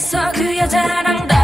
가서 그 여자랑 다